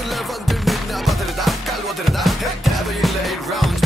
You love on the midnight, but the up, call what it heck, have you lay round.